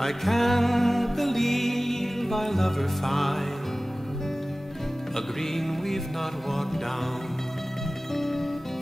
I can't believe I'll ever find a green we've not walked down,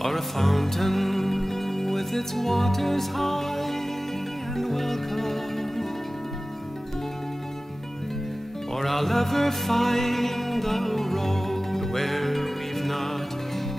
or a fountain with its waters high and welcome, or I'll ever find a road where we've not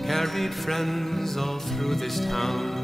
carried friends all through this town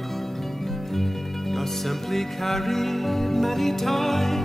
nor simply carried many times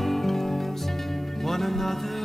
one another.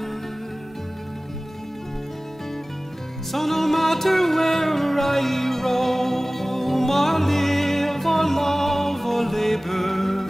So no matter where I roam or live or love or labor,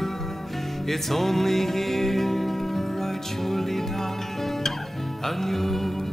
it's only here I truly die anew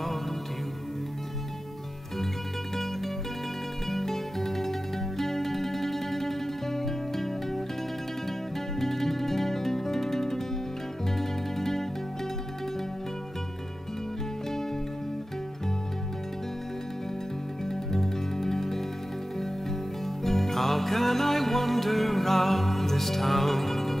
How can I wander round this town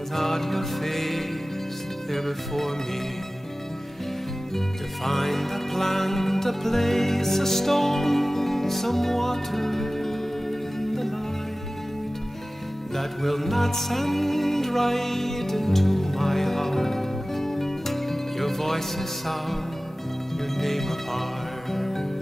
without your face there before me? To find a plant, a place, a stone, some water in the light that will not send right into my heart. Your voice is sound, your name apart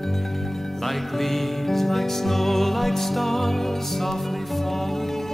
like leaves, like snow, like stars softly falling.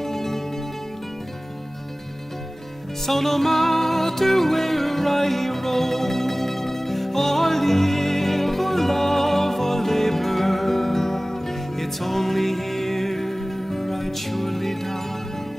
So no matter where I roam, or live, or love, or labor, it's only here I truly die,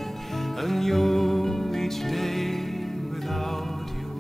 And you each day without you.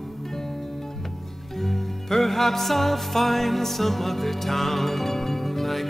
Perhaps I'll find some other town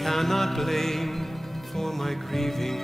cannot blame for my grieving.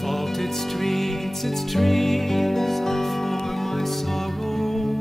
Fault its streets, its trees for my sorrow.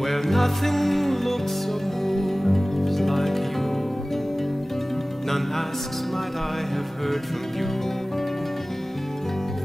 Where nothing looks or moves like you. None asks, might I have heard from you?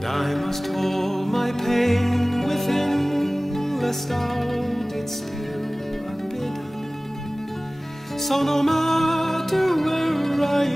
That I must hold my pain within, lest out it spill. So no matter where I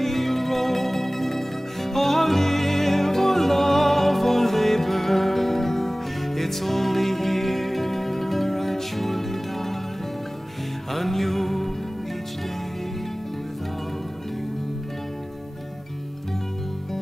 roam, or live, or love, or labor, it's only here I truly die, anew each day without you.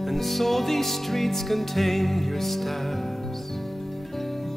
And so these streets contain your steps,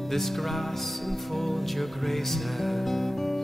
this grass enfolds your gray graces.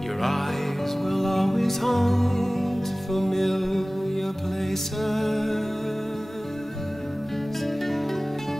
Your eyes will always haunt familiar places.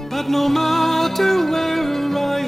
But no matter where I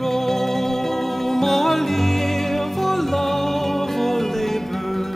roam or live or love or labor,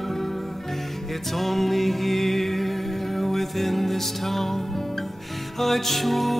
it's only here within this town I choose.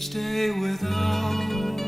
each day without